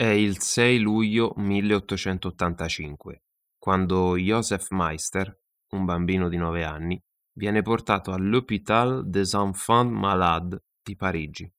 È il 6 luglio 1885, quando Joseph Meister, un bambino di nove anni, viene portato all'Hôpital des Enfants Malades di Parigi.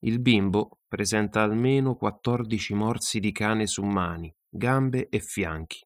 Il bimbo presenta almeno 14 morsi di cane su mani, gambe e fianchi.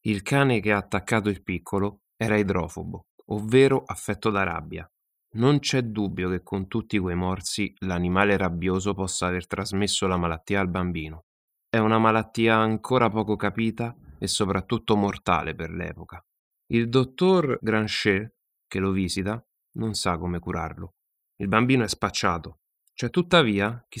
Il cane che ha attaccato il piccolo era idrofobo, ovvero affetto da rabbia. Non c'è dubbio che con tutti quei morsi l'animale rabbioso possa aver trasmesso la malattia al bambino. È una malattia ancora poco capita e soprattutto mortale per l'epoca. Il dottor Granchet, che lo visita, non sa come curarlo. Il bambino è spacciato. C'è tuttavia chi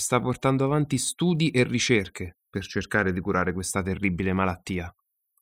sta portando avanti studi e ricerche per cercare di curare questa terribile malattia.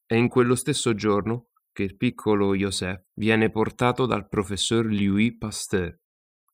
È in quello stesso giorno che il piccolo Joseph viene portato dal professor Louis Pasteur.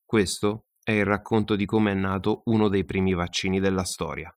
Questo è il racconto di come è nato uno dei primi vaccini della storia.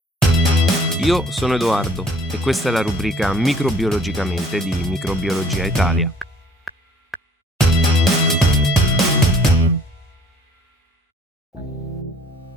Io sono Edoardo e questa è la rubrica Microbiologicamente di Microbiologia Italia.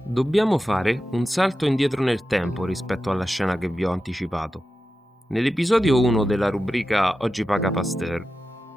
Dobbiamo fare un salto indietro nel tempo rispetto alla scena che vi ho anticipato. Nell'episodio 1 della rubrica Oggi paga Pasteur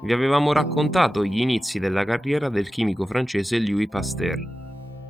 vi avevamo raccontato gli inizi della carriera del chimico francese Louis Pasteur.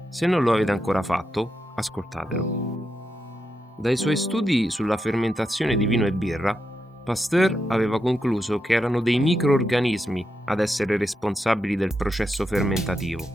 Se non lo avete ancora fatto, ascoltatelo. Dai suoi studi sulla fermentazione di vino e birra, Pasteur aveva concluso che erano dei microorganismi ad essere responsabili del processo fermentativo,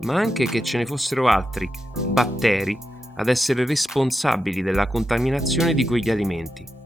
ma anche che ce ne fossero altri, batteri, ad essere responsabili della contaminazione di quegli alimenti.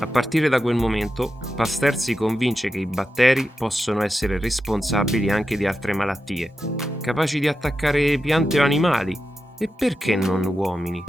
A partire da quel momento, Pasteur si convince che i batteri possono essere responsabili anche di altre malattie, capaci di attaccare piante o animali, e perché non uomini?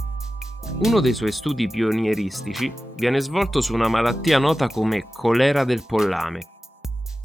Uno dei suoi studi pionieristici viene svolto su una malattia nota come colera del pollame.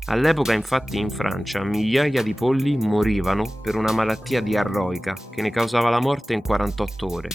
All'epoca infatti in Francia migliaia di polli morivano per una malattia diarroica che ne causava la morte in 48 ore.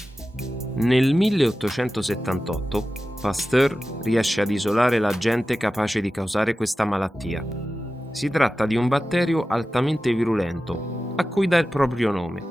Nel 1878 Pasteur riesce ad isolare l'agente capace di causare questa malattia. Si tratta di un batterio altamente virulento, a cui dà il proprio nome,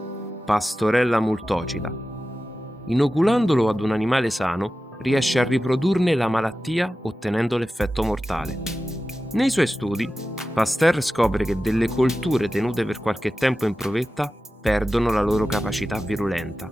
Pastorella multocida. Inoculandolo ad un animale sano, riesce a riprodurne la malattia ottenendo l'effetto mortale. Nei suoi studi, Pasteur scopre che delle colture tenute per qualche tempo in provetta perdono la loro capacità virulenta.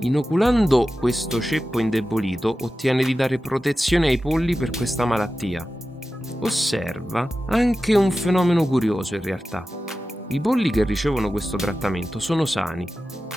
Inoculando questo ceppo indebolito ottiene di dare protezione ai polli per questa malattia. Osserva anche un fenomeno curioso in realtà. I polli che ricevono questo trattamento sono sani,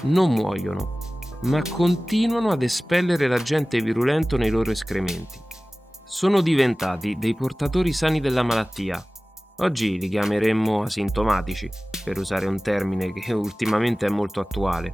non muoiono, ma continuano ad espellere l'agente virulento nei loro escrementi. Sono diventati dei portatori sani della malattia. Oggi li chiameremmo asintomatici, per usare un termine che ultimamente è molto attuale.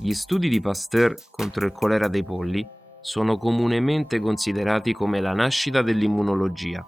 Gli studi di Pasteur contro il colera dei polli sono comunemente considerati come la nascita dell'immunologia.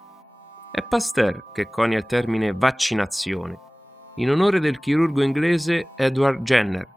È Pasteur che conia il termine vaccinazione, in onore del chirurgo inglese Edward Jenner,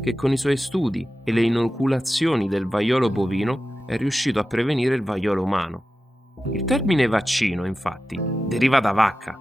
che con i suoi studi e le inoculazioni del vaiolo bovino è riuscito a prevenire il vaiolo umano. Il termine vaccino, infatti, deriva da vacca.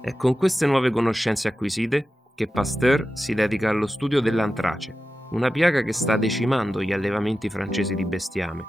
È con queste nuove conoscenze acquisite che Pasteur si dedica allo studio dell'antrace, una piaga che sta decimando gli allevamenti francesi di bestiame.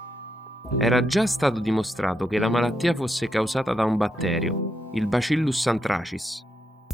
Era già stato dimostrato che la malattia fosse causata da un batterio, il Bacillus anthracis,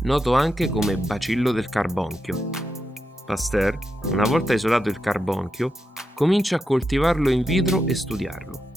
noto anche come bacillo del carbonchio. Pasteur, una volta isolato il carbonchio, comincia a coltivarlo in vitro e studiarlo.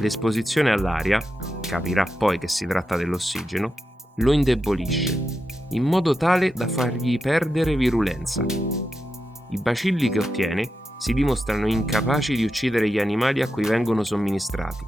L'esposizione all'aria, capirà poi che si tratta dell'ossigeno, lo indebolisce in modo tale da fargli perdere virulenza. I bacilli che ottiene si dimostrano incapaci di uccidere gli animali a cui vengono somministrati,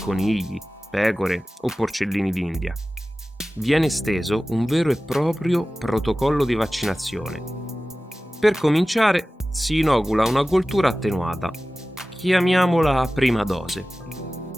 conigli, pecore o porcellini d'India. Viene steso un vero e proprio protocollo di vaccinazione. Per cominciare, si inocula una coltura attenuata, chiamiamola prima dose.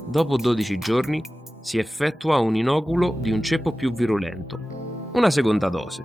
Dopo 12 giorni si effettua un inoculo di un ceppo più virulento, una seconda dose.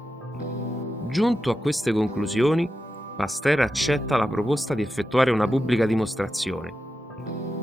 Giunto a queste conclusioni, Pasteur accetta la proposta di effettuare una pubblica dimostrazione.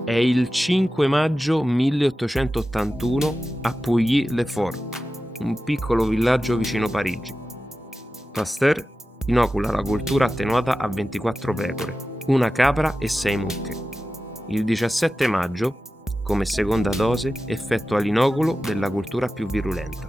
È il 5 maggio 1881 a Pouilly-le-Fort, un piccolo villaggio vicino Parigi. Pasteur inocula la coltura attenuata a 24 pecore, una capra e 6 mucche. il 17 maggio, come seconda dose, effettua l'inoculo della cultura più virulenta.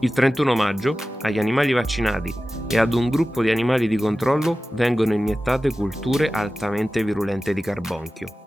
Il 31 maggio, agli animali vaccinati e ad un gruppo di animali di controllo vengono iniettate culture altamente virulente di carbonchio.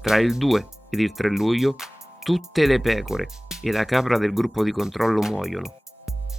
Tra il 2 ed il 3 luglio, tutte le pecore e la capra del gruppo di controllo muoiono.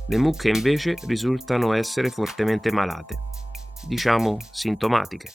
Le mucche invece risultano essere fortemente malate, diciamo sintomatiche.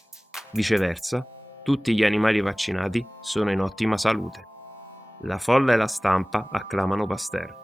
Viceversa, tutti gli animali vaccinati sono in ottima salute. La folla e la stampa acclamano Pasteur.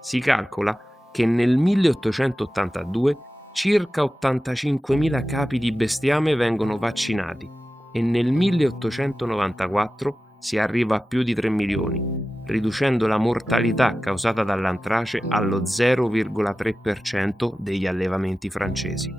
Si calcola che nel 1882 circa 85.000 capi di bestiame vengono vaccinati e nel 1894 si arriva a più di 3 milioni, riducendo la mortalità causata dall'antrace allo 0,3% degli allevamenti francesi.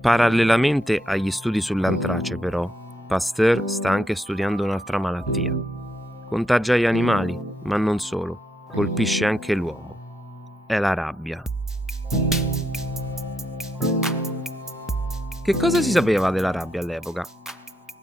Parallelamente agli studi sull'antrace, però, Pasteur sta anche studiando un'altra malattia. Contagia gli animali, ma non solo colpisce anche l'uomo. È la rabbia. Che cosa si sapeva della rabbia all'epoca?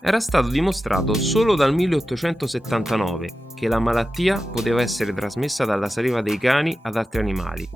Era stato dimostrato solo dal 1879 che la malattia poteva essere trasmessa dalla saliva dei cani ad altri animali.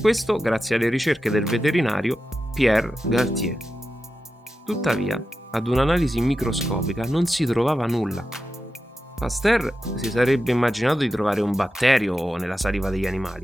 Questo grazie alle ricerche del veterinario Pierre Galtier. Tuttavia, ad un'analisi microscopica non si trovava nulla Pasteur si sarebbe immaginato di trovare un batterio nella saliva degli animali.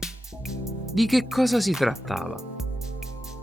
Di che cosa si trattava?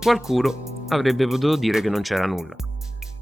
Qualcuno avrebbe potuto dire che non c'era nulla,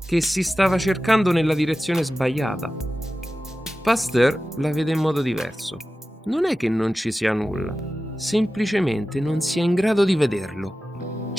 che si stava cercando nella direzione sbagliata. Pasteur la vede in modo diverso. Non è che non ci sia nulla, semplicemente non si è in grado di vederlo.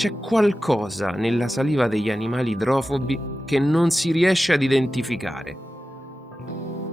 C'è qualcosa nella saliva degli animali idrofobi che non si riesce ad identificare.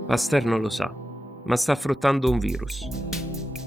Pasteur non lo sa, ma sta affrontando un virus,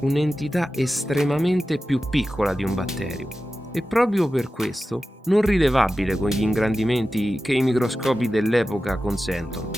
un'entità estremamente più piccola di un batterio e proprio per questo non rilevabile con gli ingrandimenti che i microscopi dell'epoca consentono.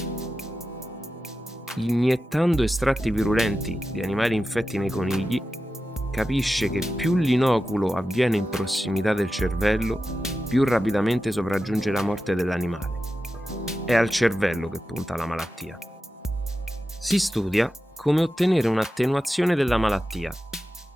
Iniettando estratti virulenti di animali infetti nei conigli, capisce che più l'inoculo avviene in prossimità del cervello, più rapidamente sopraggiunge la morte dell'animale. È al cervello che punta la malattia. Si studia come ottenere un'attenuazione della malattia,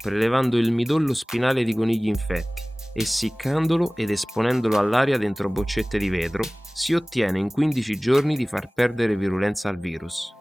prelevando il midollo spinale di conigli infetti, essiccandolo ed esponendolo all'aria dentro boccette di vetro, si ottiene in 15 giorni di far perdere virulenza al virus.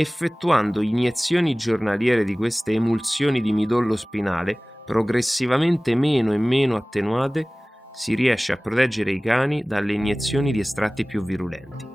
Effettuando iniezioni giornaliere di queste emulsioni di midollo spinale, progressivamente meno e meno attenuate, si riesce a proteggere i cani dalle iniezioni di estratti più virulenti.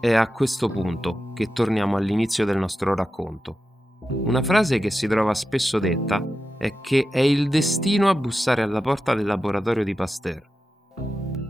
È a questo punto che torniamo all'inizio del nostro racconto. Una frase che si trova spesso detta è che è il destino a bussare alla porta del laboratorio di Pasteur.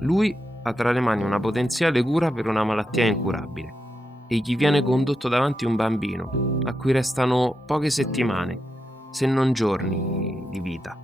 Lui ha tra le mani una potenziale cura per una malattia incurabile e gli viene condotto davanti un bambino a cui restano poche settimane, se non giorni di vita.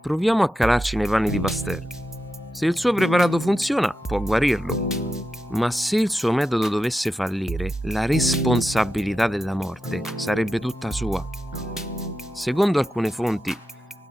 Proviamo a calarci nei panni di Pasteur. Se il suo preparato funziona, può guarirlo, ma se il suo metodo dovesse fallire, la responsabilità della morte sarebbe tutta sua. Secondo alcune fonti,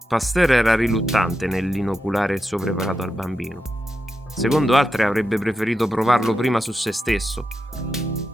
Pasteur era riluttante nell'inoculare il suo preparato al bambino. Secondo altre avrebbe preferito provarlo prima su se stesso.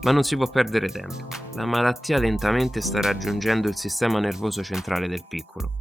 Ma non si può perdere tempo. La malattia lentamente sta raggiungendo il sistema nervoso centrale del piccolo.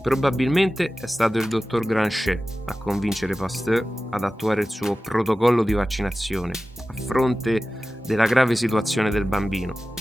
Probabilmente è stato il dottor Granchet a convincere Pasteur ad attuare il suo protocollo di vaccinazione a fronte della grave situazione del bambino.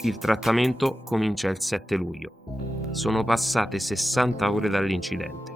Il trattamento comincia il 7 luglio. Sono passate 60 ore dall'incidente.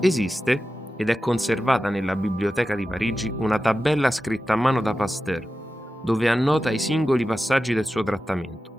Esiste, ed è conservata nella biblioteca di Parigi, una tabella scritta a mano da Pasteur, dove annota i singoli passaggi del suo trattamento.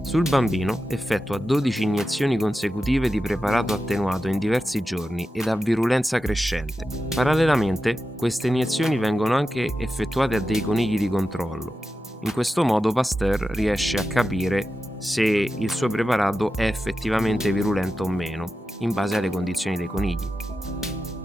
Sul bambino effettua 12 iniezioni consecutive di preparato attenuato in diversi giorni ed a virulenza crescente. Parallelamente, queste iniezioni vengono anche effettuate a dei conigli di controllo. In questo modo Pasteur riesce a capire se il suo preparato è effettivamente virulento o meno, in base alle condizioni dei conigli.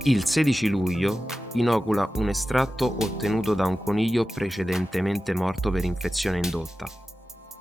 Il 16 luglio inocula un estratto ottenuto da un coniglio precedentemente morto per infezione indotta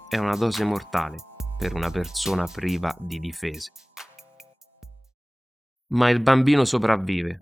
è una dose mortale per una persona priva di difese. Ma il bambino sopravvive.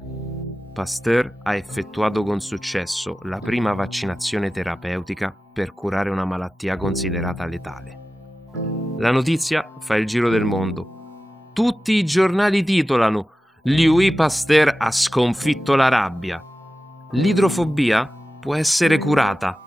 Pasteur ha effettuato con successo la prima vaccinazione terapeutica per curare una malattia considerata letale. La notizia fa il giro del mondo. Tutti i giornali titolano Louis Pasteur ha sconfitto la rabbia. L'idrofobia può essere curata.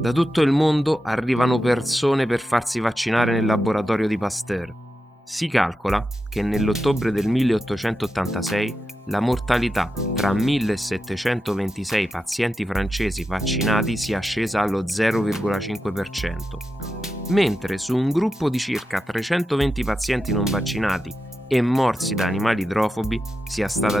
Da tutto il mondo arrivano persone per farsi vaccinare nel laboratorio di Pasteur si calcola che nell'ottobre del 1886 la mortalità tra 1726 pazienti francesi vaccinati sia scesa allo 0,5%, mentre su un gruppo di circa 320 pazienti non vaccinati e morsi da animali idrofobi sia stata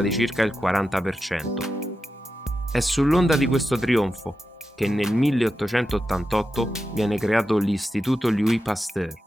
di circa il 40%. È sull'onda di questo trionfo che nel 1888 viene creato l'Istituto Louis Pasteur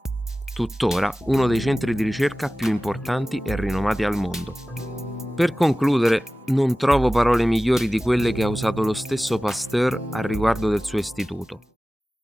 tuttora uno dei centri di ricerca più importanti e rinomati al mondo. Per concludere, non trovo parole migliori di quelle che ha usato lo stesso Pasteur a riguardo del suo istituto.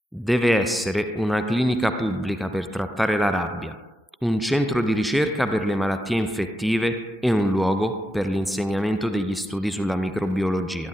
Deve essere una clinica pubblica per trattare la rabbia, un centro di ricerca per le malattie infettive e un luogo per l'insegnamento degli studi sulla microbiologia.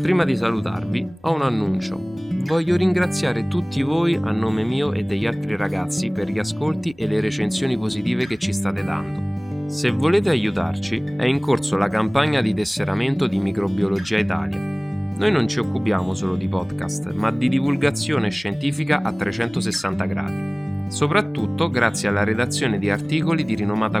Prima di salutarvi, ho un annuncio. Voglio ringraziare tutti voi a nome mio e degli altri ragazzi per gli ascolti e le recensioni positive che ci state dando. Se volete aiutarci, è in corso la campagna di tesseramento di Microbiologia Italia. Noi non ci occupiamo solo di podcast, ma di divulgazione scientifica a 360 gradi, soprattutto grazie alla redazione di articoli di rinomata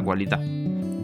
qualità.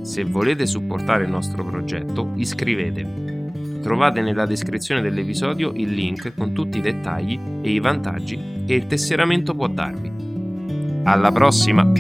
Se volete supportare il nostro progetto, iscrivetevi. Trovate nella descrizione dell'episodio il link con tutti i dettagli e i vantaggi che il tesseramento può darvi. Alla prossima!